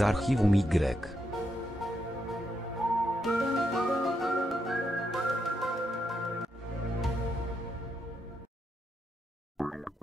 archiwum Y.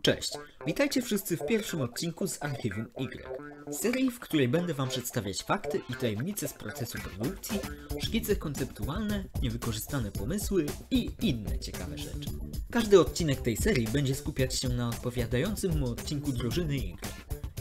Cześć, witajcie wszyscy w pierwszym odcinku z Archiwum Y, serii, w której będę wam przedstawiać fakty i tajemnice z procesu produkcji, szkice konceptualne, niewykorzystane pomysły i inne ciekawe rzeczy. Każdy odcinek tej serii będzie skupiać się na odpowiadającym mu odcinku drużyny Y.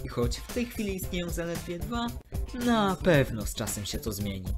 I choć w tej chwili istnieją zaledwie dwa, na pewno z czasem się to zmieni.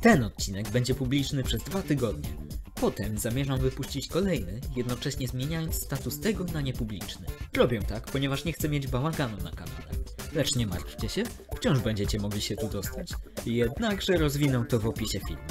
Ten odcinek będzie publiczny przez dwa tygodnie. Potem zamierzam wypuścić kolejny, jednocześnie zmieniając status tego na niepubliczny. Robię tak, ponieważ nie chcę mieć bałaganu na kanale. Lecz nie martwcie się, wciąż będziecie mogli się tu dostać. Jednakże rozwinę to w opisie filmu.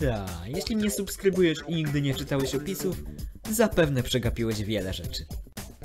Ta, jeśli mnie subskrybujesz i nigdy nie czytałeś opisów, zapewne przegapiłeś wiele rzeczy.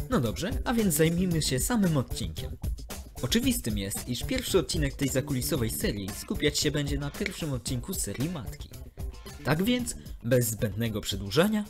No dobrze, a więc zajmijmy się samym odcinkiem. Oczywistym jest, iż pierwszy odcinek tej zakulisowej serii skupiać się będzie na pierwszym odcinku serii Matki. Tak więc, bez zbędnego przedłużania,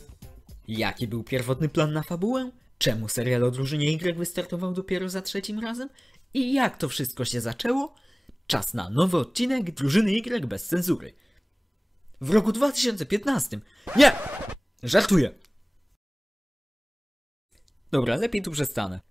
jaki był pierwotny plan na fabułę, czemu serial o drużynie Y wystartował dopiero za trzecim razem i jak to wszystko się zaczęło, czas na nowy odcinek drużyny Y bez cenzury. W roku 2015. Nie! Żartuję! Dobra, lepiej tu przestanę.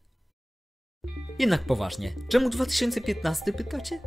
Jednak poważnie, czemu 2015 pytacie?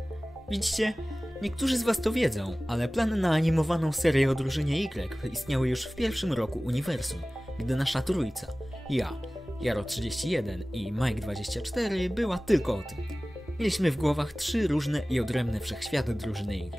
Widzicie, niektórzy z was to wiedzą, ale plany na animowaną serię o drużynie Y istniały już w pierwszym roku uniwersum, gdy nasza trójca, ja, Jaro31 i Mike24 była tylko o tym. Mieliśmy w głowach trzy różne i odrębne wszechświaty drużyny Y.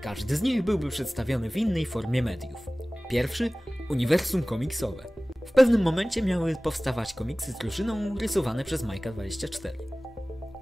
Każdy z nich byłby przedstawiony w innej formie mediów. Pierwszy uniwersum komiksowe. W pewnym momencie miały powstawać komiksy z drużyną rysowane przez Majka 24.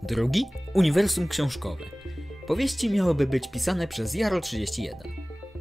Drugi uniwersum książkowe. Powieści miałyby być pisane przez Jaro 31.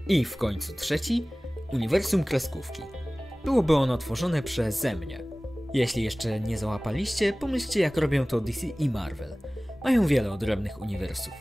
I w końcu trzeci uniwersum kreskówki. Byłoby ono tworzone przeze mnie. Jeśli jeszcze nie załapaliście, pomyślcie jak robią to DC i Marvel. Mają wiele odrębnych uniwersów.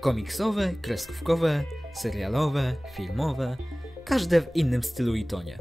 Komiksowe, kreskówkowe, serialowe, filmowe, każde w innym stylu i tonie.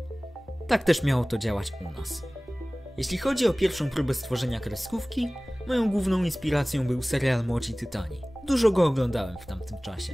Tak też miało to działać u nas. Jeśli chodzi o pierwszą próbę stworzenia kreskówki, moją główną inspiracją był serial Młodzi Tytani. Dużo go oglądałem w tamtym czasie.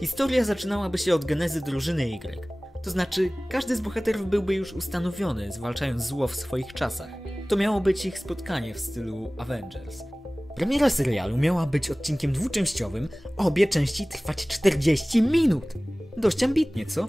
Historia zaczynałaby się od genezy drużyny Y. To znaczy, każdy z bohaterów byłby już ustanowiony, zwalczając zło w swoich czasach. To miało być ich spotkanie w stylu Avengers. Premiera serialu miała być odcinkiem dwuczęściowym, a obie części trwać 40 minut. Dość ambitnie, co?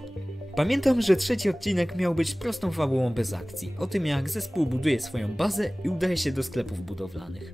Pamiętam, że trzeci odcinek miał być prostą fabułą bez akcji, o tym jak zespół buduje swoją bazę i udaje się do sklepów budowlanych.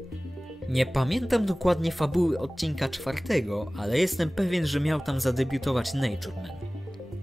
Nie pamiętam dokładnie fabuły odcinka czwartego, ale jestem pewien, że miał tam zadebiutować Natureman.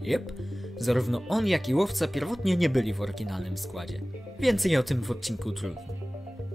Jep, zarówno on jak i łowca pierwotnie nie byli w oryginalnym składzie. Więcej o tym w odcinku drugim.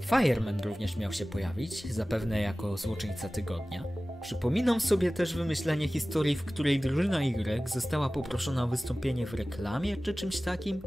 Fireman również miał się pojawić, zapewne jako złoczyńca tygodnia. Przypominam sobie też wymyślenie historii, w której drużyna Y została poproszona o wystąpienie w reklamie czy czymś takim.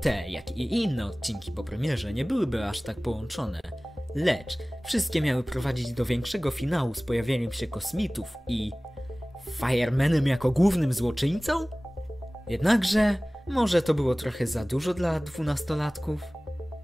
Te, jak i inne odcinki po premierze nie byłyby aż tak połączone, lecz wszystkie miały prowadzić do większego finału z pojawieniem się kosmitów i Firemanem jako głównym złoczyńcą? Jednakże, może to było trochę za dużo dla dwunastolatków?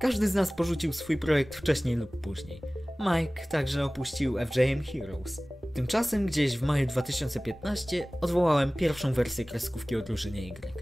Każdy z nas porzucił swój projekt wcześniej lub później. Mike także opuścił FJM Heroes. Tymczasem gdzieś w maju 2015 odwołałem pierwszą wersję kreskówki o drużynie Y.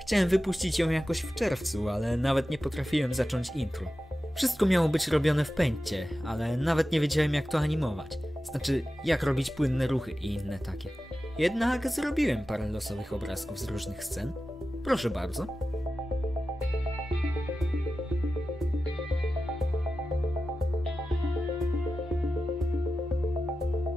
Chciałem wypuścić ją jakoś w czerwcu, ale nawet nie potrafiłem zacząć intro. Wszystko miało być robione w pęcie, ale nawet nie wiedziałem jak to animować. Znaczy, jak robić płynne ruchy i inne takie. Jednak zrobiłem parę losowych obrazków z różnych scen. Proszę bardzo.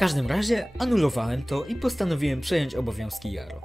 Każdym razie anulowałem to i postanowiłem przejąć obowiązki Jaro.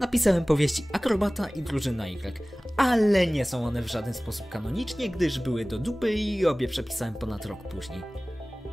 Napisałem powieści Akrobata i Drużyna Y, ale nie są one w żaden sposób kanonicznie, gdyż były do dupy i obie przepisałem ponad rok później.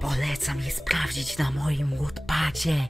Polecam je sprawdzić na moim Woodpadzie.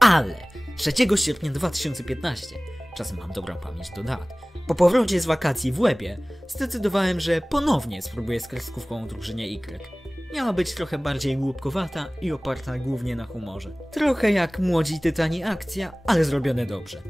Ale 3 sierpnia 2015, czasem mam dobrą pamięć do dat, po powrocie z wakacji w Łebie, zdecydowałem, że ponownie spróbuję z kreskówką o drużynie Y. Miała być trochę bardziej głupkowata i oparta głównie na humorze. Trochę jak Młodzi Tytani akcja, ale zrobione dobrze.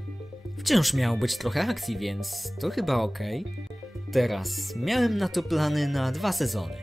Wciąż miało być trochę akcji, więc to chyba okej. Teraz miałem na to plany na dwa sezony.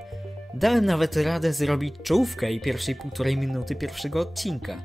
Dałem nawet radę zrobić czołówkę i pierwszej półtorej minuty pierwszego odcinka.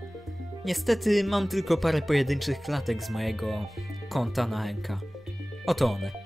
Niestety mam tylko parę pojedynczych klatek z mojego konta na NK. Oto one.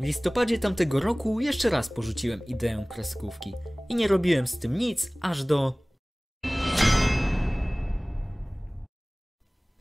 W listopadzie tamtego roku jeszcze raz porzuciłem ideę kreskówki i nie robiłem z tym nic aż do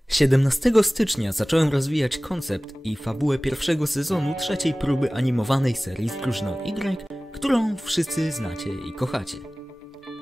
17 stycznia zacząłem rozwijać koncept i fabułę pierwszego sezonu trzeciej próby animowanej serii z drużyną Y, którą wszyscy znacie i kochacie.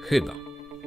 Chyba.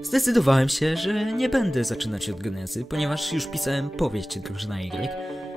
Zdecydowałem się, że nie będę zaczynać od genezy, ponieważ już pisałem powieść drużyna Y,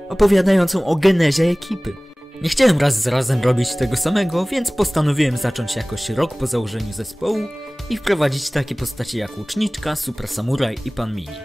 opowiadającą o genezie ekipy. Nie chciałem raz z razem robić tego samego, więc postanowiłem zacząć jakoś rok po założeniu zespołu i wprowadzić takie postacie jak Łuczniczka, Super Samuraj i Pan Mini.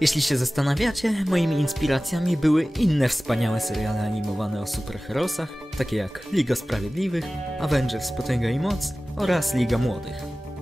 Jeśli się zastanawiacie, moimi inspiracjami były inne wspaniałe seriale animowane o superherosach, takie jak Liga Sprawiedliwych, Avengers Potęga i Moc oraz Liga Młodych.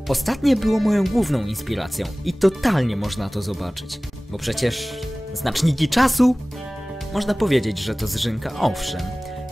Ostatnie było moją główną inspiracją i totalnie można to zobaczyć, bo przecież znaczniki czasu? Można powiedzieć, że to zżynka, owszem,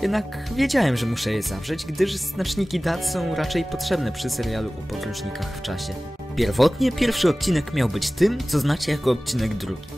jednak wiedziałem, że muszę je zawrzeć, gdyż znaczniki dat są raczej potrzebne przy serialu o podróżnikach w czasie. Pierwotnie pierwszy odcinek miał być tym, co znacie jako odcinek drugi.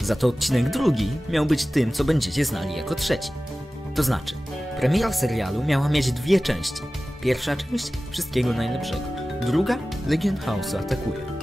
Za to odcinek drugi miał być tym, co będziecie znali jako trzeci. To znaczy, premiera serialu miała mieć dwie części. Pierwsza część wszystkiego najlepszego. Druga Legion House atakuje.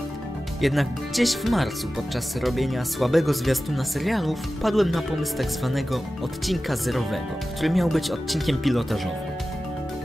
Jednak gdzieś w marcu podczas robienia słabego zwiastuna serialu wpadłem na pomysł tak zwanego odcinka zerowego, który miał być odcinkiem pilotażowym.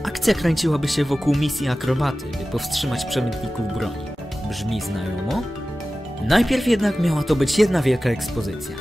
Akcja kręciłaby się wokół misji akrobaty, by powstrzymać przemytników broni. Brzmi znajomo? Najpierw jednak miała to być jedna wielka ekspozycja.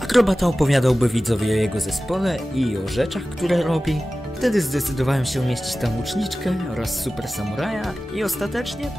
Akrobata opowiadałby widzowie o jego zespole i o rzeczach, które robi. Wtedy zdecydowałem się umieścić tam łuczniczkę oraz super samuraja i ostatecznie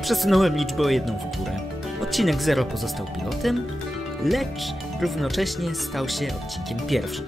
przesunąłem liczbę o jedną w górę. Odcinek 0 pozostał pilotem, lecz równocześnie stał się odcinkiem pierwszym.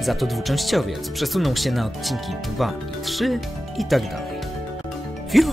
Za to dwuczęściowiec przesunął się na odcinki 2 i 3 i tak dalej. Fiu,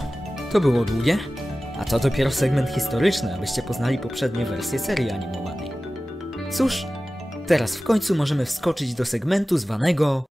to było długie. A to dopiero segment historyczny, abyście poznali poprzednie wersje serii animowanej. Cóż, teraz w końcu możemy wskoczyć do segmentu zwanego...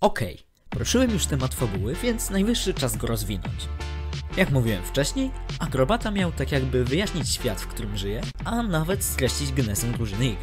Okej, okay. Poruszyłem już temat fabuły, więc najwyższy czas go rozwinąć. Jak mówiłem wcześniej, akrobata miał tak jakby wyjaśnić świat, w którym żyje, a nawet skreślić genesę drużyny Y.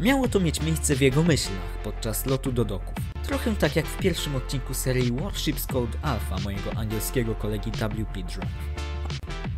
Miało to mieć miejsce w jego myślach podczas lotu do doków. Trochę tak jak w pierwszym odcinku serii Warships Code Alpha mojego angielskiego kolegi WP Drive.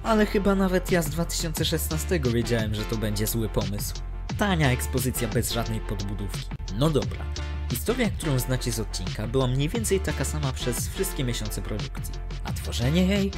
Ale chyba nawet ja z 2016 wiedziałem, że to będzie zły pomysł. Tania ekspozycja bez żadnej podbudówki. No dobra. Historia, którą znacie z odcinka, była mniej więcej taka sama przez wszystkie miesiące produkcji. A tworzenie jej?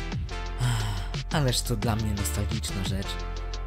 Ależ to dla mnie nostalgiczna rzecz.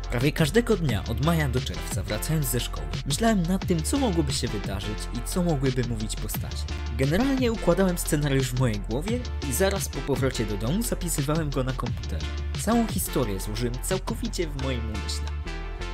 Prawie każdego dnia od maja do czerwca, wracając ze szkoły, myślałem nad tym, co mogłoby się wydarzyć i co mogłyby mówić postacie. Generalnie układałem scenariusz w mojej głowie i zaraz po powrocie do domu zapisywałem go na komputerze. Całą historię złożyłem całkowicie w moim umyśle.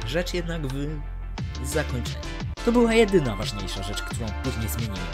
Rzecz jednak w zakończeniu. To była jedyna ważniejsza rzecz, którą później zmieniłem.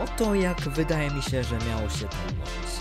Oto jak wydaje mi się, że miało się to ułożyć.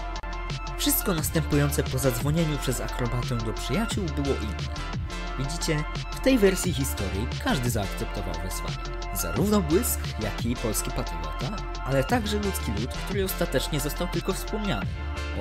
Wszystko następujące po zadzwonieniu przez akrobatę do przyjaciół było inne. Widzicie, w tej wersji historii każdy zaakceptował wezwanie. Zarówno Błysk, jak i polski patriota, ale także ludzki lud, który ostatecznie został tylko wspomniany.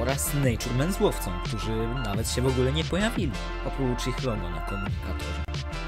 Oraz Natureman z łowcą, którzy nawet się w ogóle nie pojawili, oprócz ich logo na komunikatorze.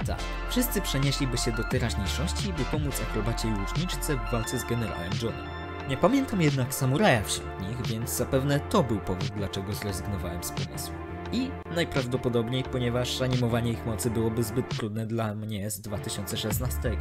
Tak, wszyscy przenieśliby się do teraźniejszości, by pomóc akrobacie i łuczniczce w walce z generałem Johnem. Nie pamiętam jednak samuraja wśród nich, więc zapewne to był powód, dlaczego zrezygnowałem z pomysłu. I najprawdopodobniej, ponieważ animowanie ich mocy byłoby zbyt trudne dla mnie z 2016.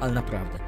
Ale naprawdę,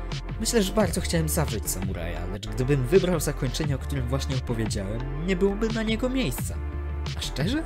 myślę, że bardzo chciałem zawrzeć samuraja, lecz gdybym wybrał zakończenie, o którym właśnie opowiedziałem, nie byłoby na niego miejsca. A szczerze?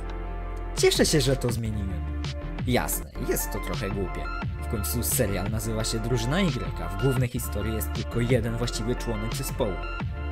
Cieszę się, że to zmieniłem. Jasne, jest to trochę głupie. W końcu serial nazywa się Drużyna Y, a w głównej historii jest tylko jeden właściwy członek zespołu.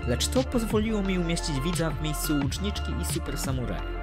Lecz to pozwoliło mi umieścić widza w miejscu łuczniczki i super samuraja.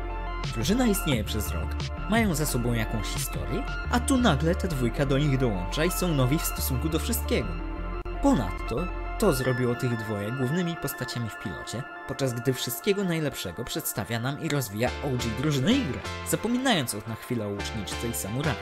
Drużyna istnieje przez rok, mają za sobą jakąś historię, a tu nagle ta dwójka do nich dołącza i są nowi w stosunku do wszystkiego. Ponadto to zrobiło tych dwoje głównymi postaciami w pilocie, podczas gdy wszystkiego najlepszego przedstawia nam i rozwija OG drużyny Y, zapominając na chwilę o łuczniczce i samuraju.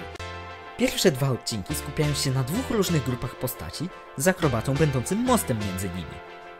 Pierwsze dwa odcinki skupiają się na dwóch różnych grupach postaci, z akrobatą będącym mostem między nimi.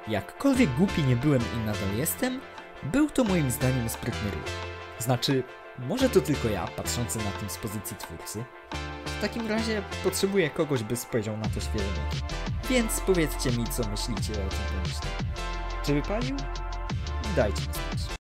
Jakkolwiek głupi nie byłem i nadal jestem, był to moim zdaniem sprytny ruch. Znaczy, może to tylko ja, patrzący na tym z pozycji twórcy. W takim razie potrzebuję kogoś, by spojrzał na to świeżym. Więc powiedzcie mi, co myślicie o tym pomyśle. Czy wypalił? Dajcie mi znać.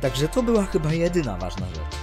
Także to była chyba jedyna ważna rzecz.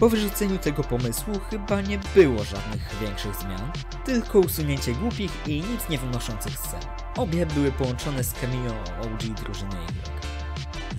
Po wyrzuceniu tego pomysłu chyba nie było żadnych większych zmian, tylko usunięcie głupich i nic nie wnoszących scen. Obie były połączone z cameo OG drużyny Y.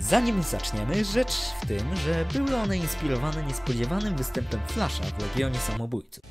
Zanim zaczniemy, rzecz w tym, że były one inspirowane niespodziewanym występem Flasha w Legionie Samobójców.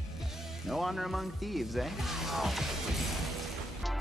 No honor among thieves, eh?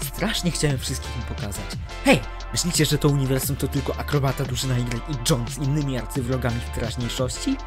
Strasznie chciałem wszystkich im pokazać. Hej, myślicie, że to uniwersum to tylko akrobata drużyna Y i John z innymi arcywrogami w teraźniejszości?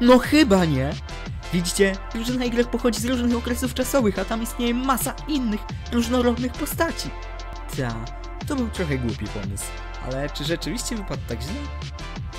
No chyba nie! Widzicie, drużyna Y pochodzi z różnych okresów czasowych, a tam istnieje masa innych, różnorodnych postaci. Ta, to był trochę głupi pomysł, ale czy rzeczywiście wypadł tak źle?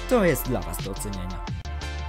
To jest dla was do ocenienia.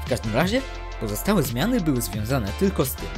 W każdym razie, pozostałe zmiany były związane tylko z tym.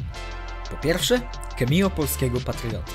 Po pierwsze, Kemio polskiego patrioty.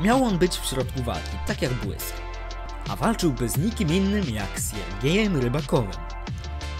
Miał on być w środku walki, tak jak błysk. A walczyłby z nikim innym jak Siergiejem Rybakowym.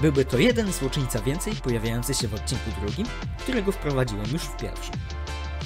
Byłby to jeden złoczyńca więcej pojawiający się w odcinku drugim, którego wprowadziłem już w pierwszym.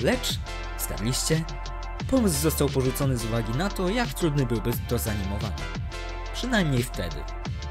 Lecz, starliście, pomysł został porzucony z uwagi na to, jak trudny byłby do zanimowania. Przynajmniej wtedy.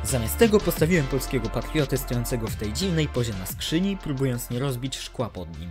Zamiast tego postawiłem polskiego patriotę stojącego w tej dziwnej pozie na skrzyni, próbując nie rozbić szkła pod nim.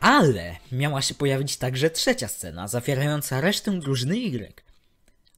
Ale miała się pojawić także trzecia scena, zawierająca resztę drużyny Y.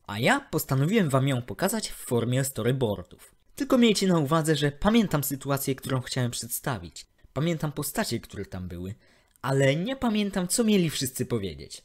A ja postanowiłem wam ją pokazać w formie storyboardów. Tylko miejcie na uwadze, że pamiętam sytuację, którą chciałem przedstawić. Pamiętam postacie, które tam były, ale nie pamiętam, co mieli wszyscy powiedzieć.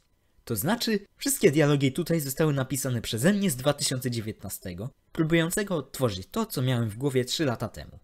To znaczy, wszystkie dialogi tutaj zostały napisane przeze mnie z 2019, próbującego odtworzyć to, co miałem w głowie 3 lata temu.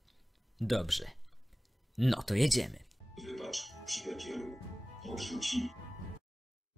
Dobrze. No to jedziemy. Wybacz, przyjacielu. Odrzuci.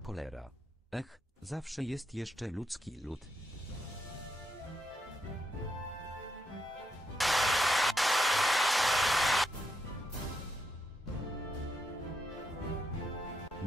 Cholera. Ech, zawsze jest jeszcze ludzki lud.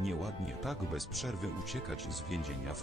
Nieładnie tak bez przerwy uciekać z więzienia.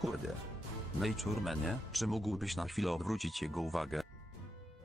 Kurde. Naturemanie, czy mógłbyś na chwilę odwrócić jego uwagę?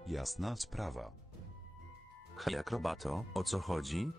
Jasna sprawa. Hej akrobato, o co chodzi?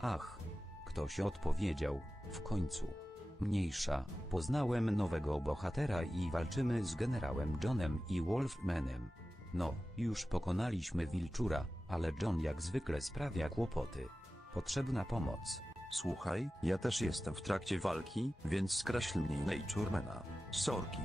Ach, ktoś odpowiedział, w końcu. Mniejsza, poznałem nowego bohatera i walczymy z generałem Johnem i Wolfmanem. No, już pokonaliśmy wilczura, ale John jak zwykle sprawia kłopoty. Potrzebna pomoc. Słuchaj, ja też jestem w trakcie walki, więc skreśl mnie Naturemana. Sorki.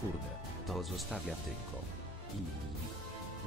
Kurde, to zostawia tylko. I...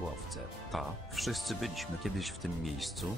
łowcę. A, wszyscy byliśmy kiedyś w tym miejscu?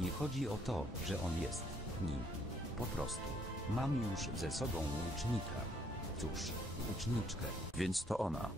Nie chodzi o to, że on jest nim. Po prostu. Mam już ze sobą łucznika. Cóż, łuczniczkę. Więc to ona.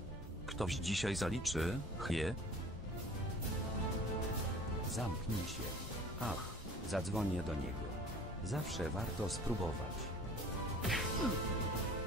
Ktoś dzisiaj zaliczy, chje? Zamknij się. Ach, zadzwonię do niego. Zawsze warto spróbować.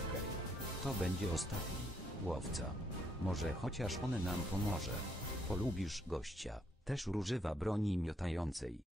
Okej, to będzie ostatni łowca. Może chociaż on nam pomoże. Polubisz gościa. Też używa broni miotającej.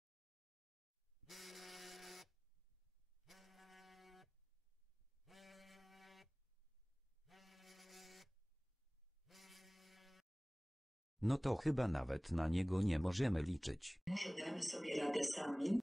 No to chyba nawet na niego nie możemy liczyć. Może damy sobie radę sami?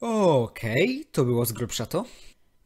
Okej, to było z grubsza to.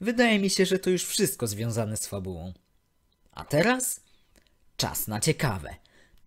Wydaje mi się, że to już wszystko związane z fabułą. A teraz? Czas na ciekawe.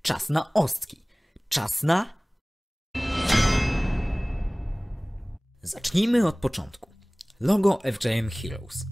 Czas na ostki. Czas na... Zacznijmy od początku. Logo FJM Heroes.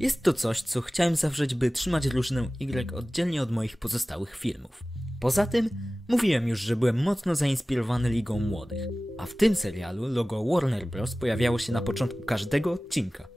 Jest to coś, co chciałem zawrzeć, by trzymać drużynę Y oddzielnie od moich pozostałych filmów. Poza tym, Mówiłem już, że byłem mocno zainspirowany Ligą Młodych, a w tym serialu logo Warner Bros. pojawiało się na początku każdego odcinka.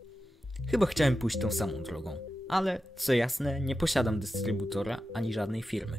Chyba chciałem pójść tą samą drogą, ale co jasne, nie posiadam dystrybutora ani żadnej firmy.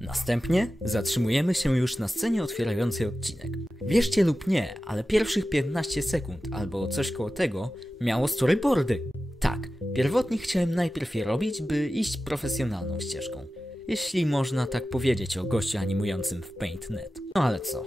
Następnie zatrzymujemy się już na scenie otwierającej odcinek. Wierzcie lub nie, ale pierwszych 15 sekund albo coś koło tego miało storyboardy. Tak, pierwotnie chciałem najpierw je robić, by iść profesjonalną ścieżką. Jeśli można tak powiedzieć o gościu animującym w Paint.net. No ale co?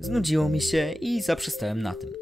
Znudziło mi się i zaprzestałem na tym.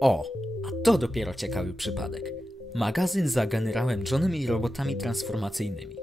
O, a to dopiero ciekawy przypadek. Magazyn za generałem Johnem i robotami transformacyjnymi.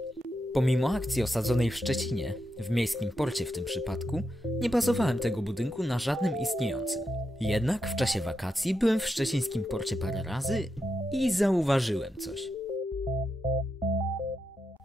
Pomimo akcji osadzonej w Szczecinie, w miejskim porcie w tym przypadku, nie bazowałem tego budynku na żadnym istniejącym. Jednak w czasie wakacji byłem w szczecińskim porcie parę razy i zauważyłem coś.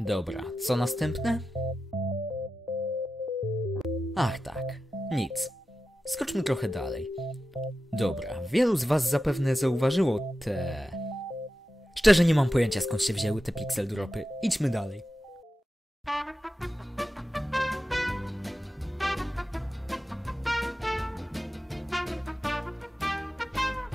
Dobra, co następne? Ach tak, nic. Skoczmy trochę dalej. Dobra, wielu z was zapewne zauważyło te... Szczerze nie mam pojęcia skąd się wzięły te pixel dropy. Idźmy dalej.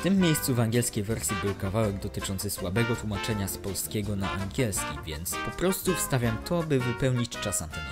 W tym miejscu w angielskiej wersji był kawałek dotyczący słabego tłumaczenia z polskiego na angielski, więc po prostu wstawiam to, by wypełnić czas antenowy.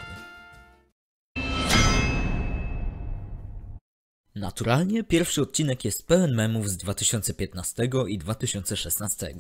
Naturalnie pierwszy odcinek jest pełen memów z 2015 i 2016.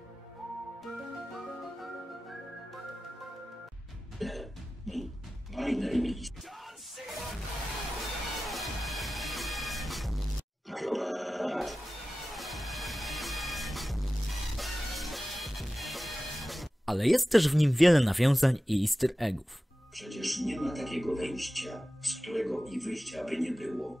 Ale jest też w nim wiele nawiązań i easter eggów. Przecież nie ma takiego wejścia, z którego i wyjścia by nie było.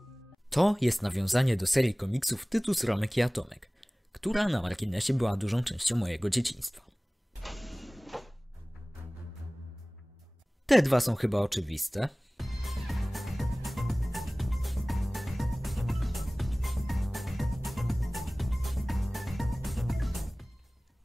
To jest nawiązanie do serii komiksów Tytus, Romek i Atomek, która na marginesie była dużą częścią mojego dzieciństwa. Te dwa są chyba oczywiste.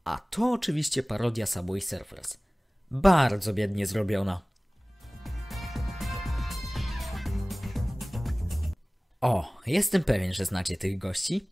A to oczywiście parodia Subway Surfers. Bardzo biednie zrobiona. O, jestem pewien, że znacie tych gości.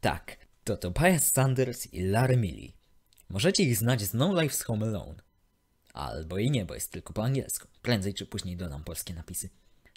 Tak, to Tobias Sanders i Larry Millie. Możecie ich znać z No Life's Home Alone. Albo i nie, bo jest tylko po angielsku. Prędzej czy później dodam polskie napisy.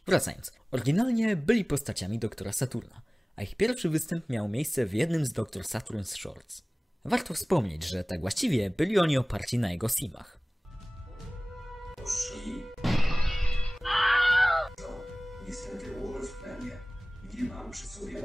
Wracając, oryginalnie byli postaciami doktora Saturna, a ich pierwszy występ miał miejsce w jednym z Dr. Saturn's Shorts. Warto wspomnieć, że tak właściwie byli oni oparci na jego simach. Osi. Niestety, Wolfmanie, nie mam przy sobie.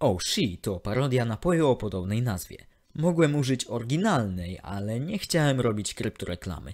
Oh She to parodia napoju o podobnej nazwie. Mogłem użyć oryginalnej, ale nie chciałem robić kryptoreklamy.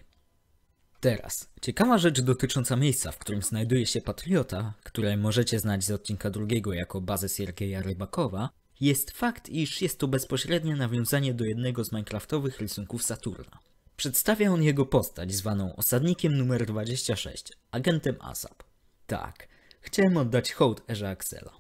Teraz, ciekawa rzecz dotycząca miejsca, w którym znajduje się Patriota, które możecie znać z odcinka drugiego jako bazę Siergieja Rybakowa, jest fakt, iż jest to bezpośrednie nawiązanie do jednego z minecraftowych rysunków Saturna. Przedstawia on jego postać zwaną osadnikiem numer 26, agentem ASAP. Tak, chciałem oddać hołd Erze Axela.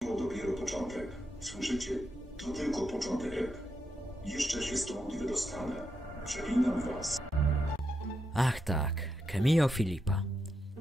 To dopiero początek. Słyszycie? To tylko początek. Jeszcze się stąd wydostanę. Przeklinam was. Ach tak, Cameo Filipa.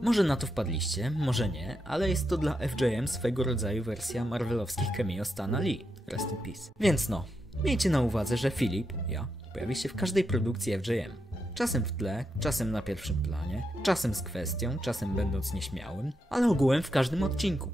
Może na to wpadliście, może nie, ale jest to dla FJM swego rodzaju wersja marvelowskich cameo Stana Lee. Rest in peace. Więc no, miejcie na uwadze, że Filip, ja, pojawi się w każdej produkcji FJM. Czasem w tle, czasem na pierwszym planie, czasem z kwestią, czasem będąc nieśmiałym, ale ogółem w każdym odcinku.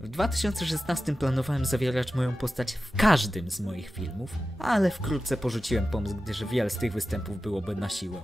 W 2016 planowałem zawierać moją postać w każdym z moich filmów, ale wkrótce porzuciłem pomysł, gdyż wiele z tych występów byłoby na siłę.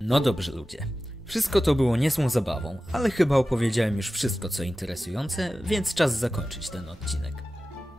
No dobrze ludzie. Wszystko to było niezłą zabawą, ale chyba opowiedziałem już wszystko co interesujące, więc czas zakończyć ten odcinek.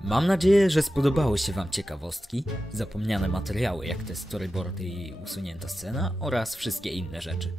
Mam nadzieję, że spodobały się Wam ciekawostki, zapomniane materiały jak te storyboardy i usunięta scena oraz wszystkie inne rzeczy.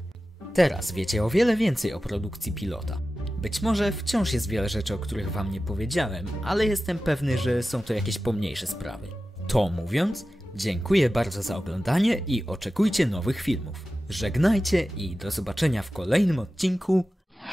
Teraz wiecie o wiele więcej o produkcji pilota. Być może wciąż jest wiele rzeczy, o których Wam nie powiedziałem, ale jestem pewny, że są to jakieś pomniejsze sprawy. To mówiąc, Dziękuję bardzo za oglądanie i oczekujcie nowych filmów. Żegnajcie i do zobaczenia w kolejnym odcinku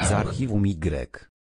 Z archiwum Y.